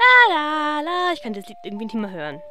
La la la. Ich kann das Lied irgendwie nicht mehr hören.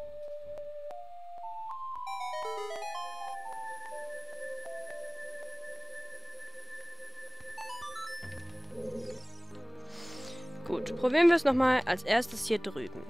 Gut, probieren wir es nochmal als erstes hier drüben.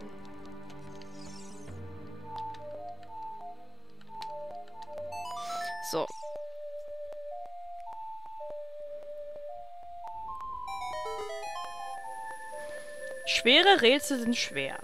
Schwere Rätsel sind schwer.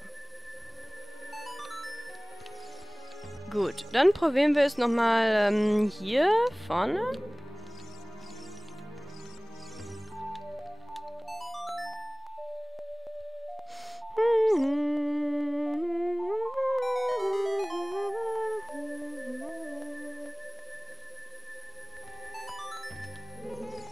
Gut, dann probieren wir es nochmal ähm, hier vorne.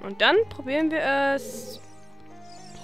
Und dann probieren wir es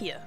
hier.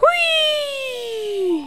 Hui!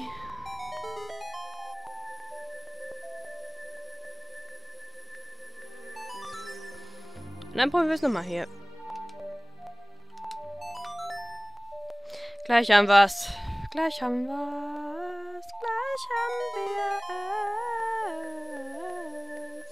Und dann probieren wir es nochmal hier. Gleich haben wir's. Gleich haben wir's. Gleich haben wir es.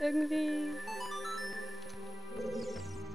Irgendwie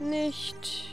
nicht.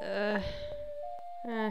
Äh. Äh.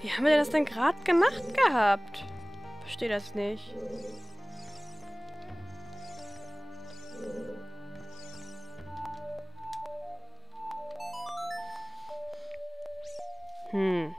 Wie haben wir das denn gerade gemacht gehabt? Verstehe das nicht. Hmm.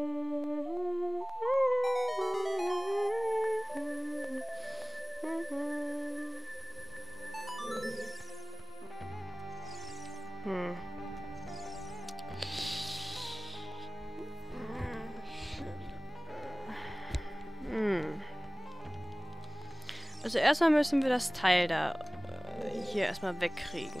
Also erstmal müssen wir das Teil da äh, hier erstmal wegkriegen.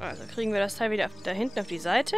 Also kriegen wir das Teil wieder auf, da hinten auf die Seite.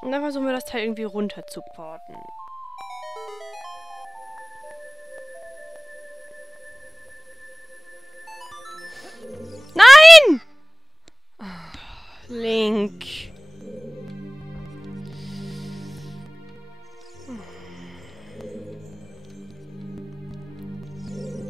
Und dann versuchen wir das Teil irgendwie runter zu porten. Nein! Link.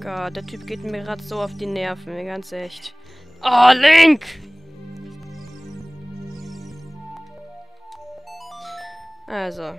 Gott, der Typ geht mir gerade so auf die Nerven, ganz echt. Oh, Link! Also.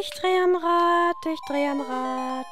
Ich dreh am Rad, ich dreh am Rad.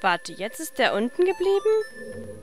Warte, jetzt ist der unten geblieben?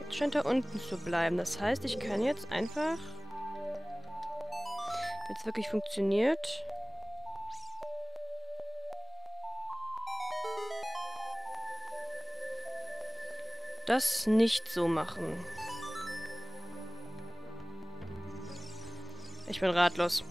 Jetzt scheint er unten zu bleiben. Das heißt, ich kann jetzt einfach... Wenn es wirklich funktioniert... Das nicht so machen. Ich bin ratlos.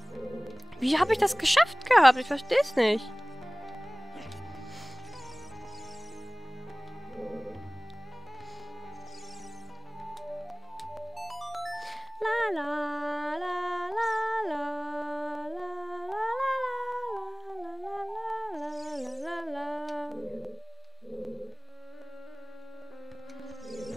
Wie habe ich das geschafft gehabt? Ich verstehe es nicht.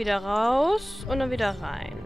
Wieder raus und dann wieder rein.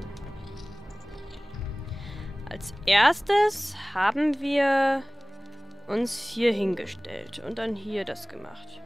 Als erstes haben wir uns hier hingestellt und dann hier das gemacht.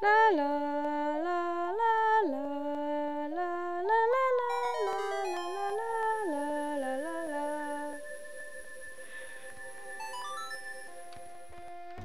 La la la la la la la la la la la la la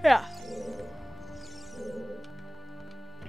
Ja.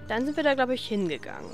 Dann sind wir da, glaube ich, hingegangen.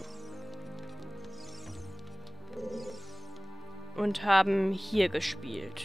Und haben hier gespielt.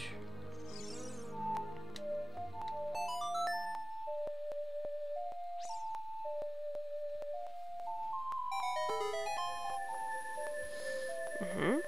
Mhm.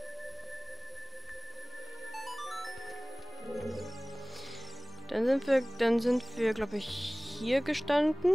Dann sind wir, dann sind wir, glaube ich, hier gestanden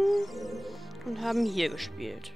und haben hier gespielt.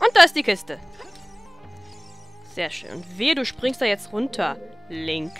Und da ist die Kiste. Sehr schön. Und wehe, du springst da jetzt runter, Link.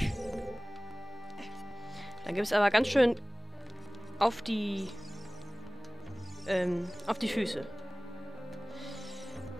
Dann gibt es aber ganz schön auf die... Ähm, auf die Füße.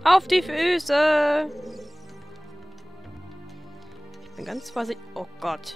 Auf die Füße! Ich bin ganz vorsichtig. Oh Gott.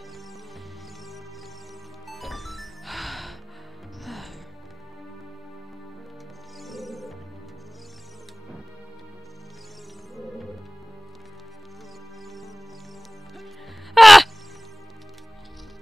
Ah!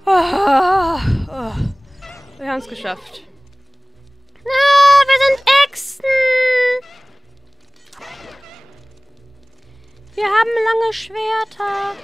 Ah! Oh. Wir haben es geschafft. Wir haben lange Schwerter.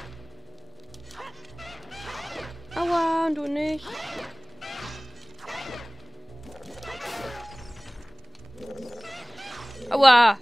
Aua, du nicht. Aua.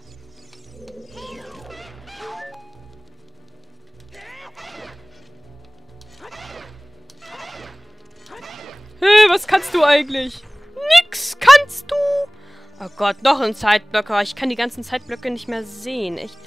Hey, was kannst du eigentlich? Nix kannst du. Oh Gott, noch ein Zeitblocker. Ich kann die ganzen Zeitblöcke nicht mehr sehen. Echt.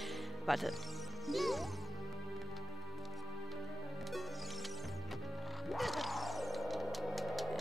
Warte.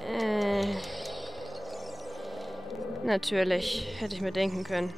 Äh. Natürlich. Hätte ich mir denken können.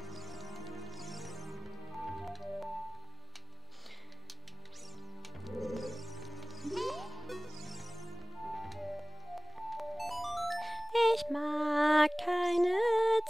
Ich mag keine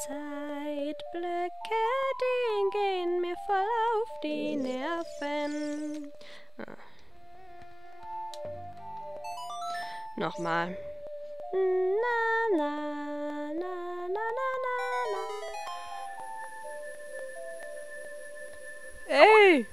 Zeitblöcke, die gehen mir voll auf die Nerven. Ah. Nochmal. Na, na, na, na, na, na, na. Ey!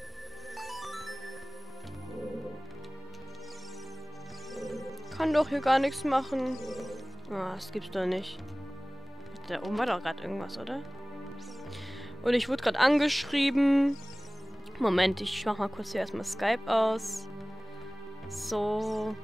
Kann doch hier gar nichts machen. Ah, das gibt's doch nicht. Da oben war doch gerade irgendwas, oder? Und ich wurde gerade angeschrieben. Moment, ich mach mal kurz hier erstmal Skype aus. So.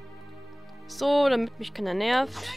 So, damit mich keiner nervt.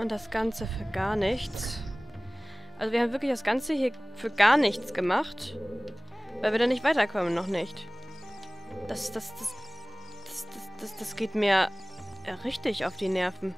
Und das Ganze für gar nichts. Also wir haben wirklich das Ganze hier für gar nichts gemacht. Weil wir da nicht weiterkommen, noch nicht. Das, das, das, das, das, das, das geht mir richtig auf die Nerven.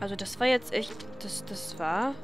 Also das war jetzt echt, das, das war,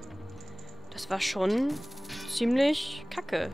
das war schon ziemlich kacke.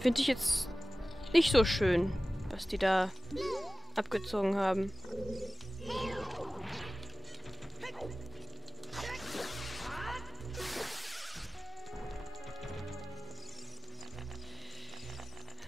Finde ich jetzt nicht so schön, was die da abgezogen haben.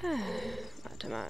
Hm, warte mal.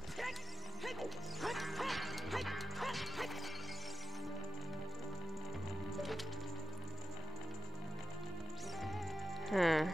Hm.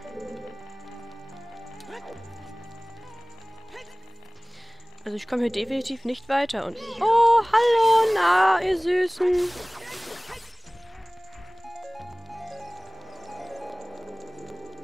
Also ich komme hier definitiv nicht weiter und... Oh, hallo, na, ihr Süßen.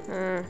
Hm.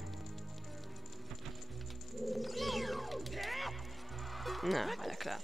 Na, war klar.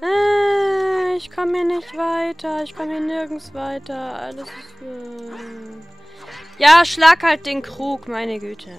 Äh, ich komme hier nicht weiter. Ich komme hier nirgends weiter. Alles ist... Äh ja, schlag halt den Krug, meine Güte.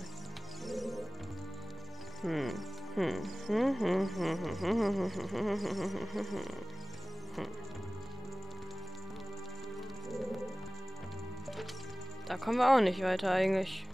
Da kommen wir auch nicht weiter eigentlich.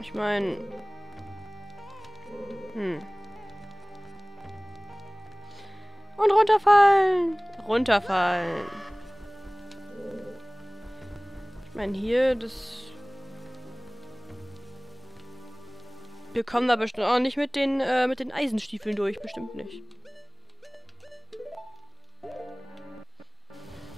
Ich meine... Hm. Und runterfallen. Runterfallen. Ich meine, hier, das... Wir kommen da bestimmt auch nicht mit den, äh, mit den Eisenstiefeln durch. Bestimmt nicht.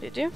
Seht ihr?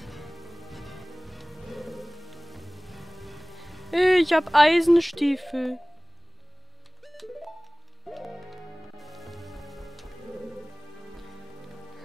Ich hab Eisenstiefel.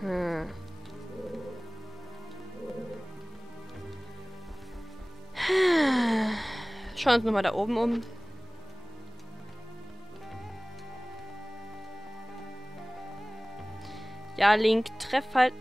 Hm. Schauen wir uns nochmal da oben um. Ja, Link, treff halt...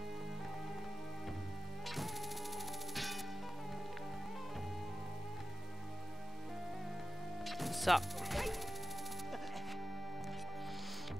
So.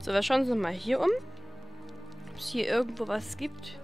So, wir schauen uns nochmal hier um es hier irgendwo was gibt.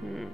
Hm.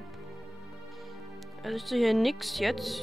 Also ist hier nichts jetzt.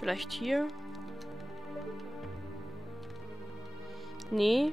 Vielleicht hier? Nee.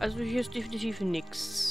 Also hier ist definitiv nichts.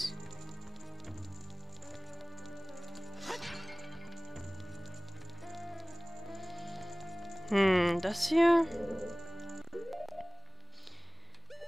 Hm, das hier.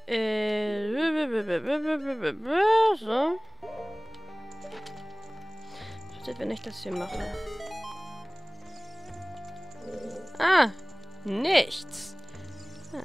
Äh. So. Was passiert, wenn ich das hier mache? Ah! Nichts! Ah.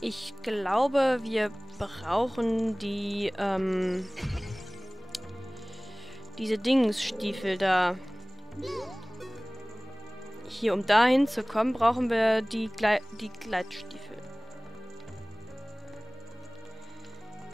Ich glaube, wir brauchen die, ähm, diese Dingsstiefel da. Hier, um dahin zu kommen, brauchen wir die, Gle die Gleitstiefel.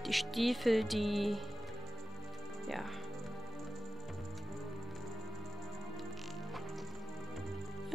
Die Stiefel, die... Ja.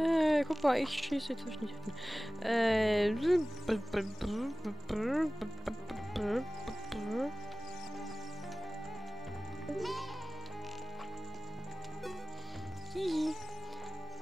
Äh, guck mal, ich schieße jetzt nicht hin. Äh...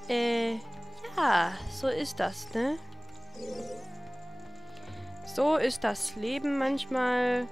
Äh, ja, so ist das, ne? So ist das Leben manchmal.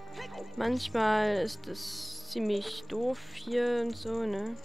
Manchmal ist es ziemlich doof hier und so, ne?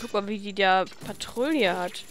Guck mal, wie die da Patrouille hat.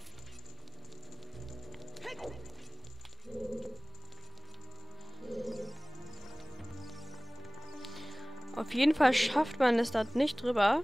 Auf jeden Fall schafft man es dort nicht drüber.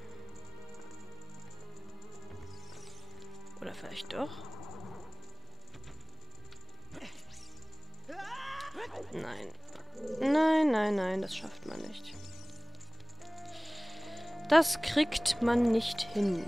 Oder vielleicht doch? Nein. Nein, nein, nein, das schafft man nicht. Das kriegt man nicht hin.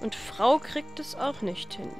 Und Frau kriegt es auch nicht hin.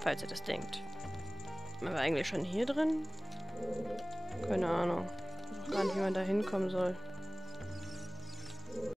Falls ihr das denkt. Waren wir eigentlich schon hier drin? Keine Ahnung. Ich weiß gar nicht, wie man da hinkommen soll.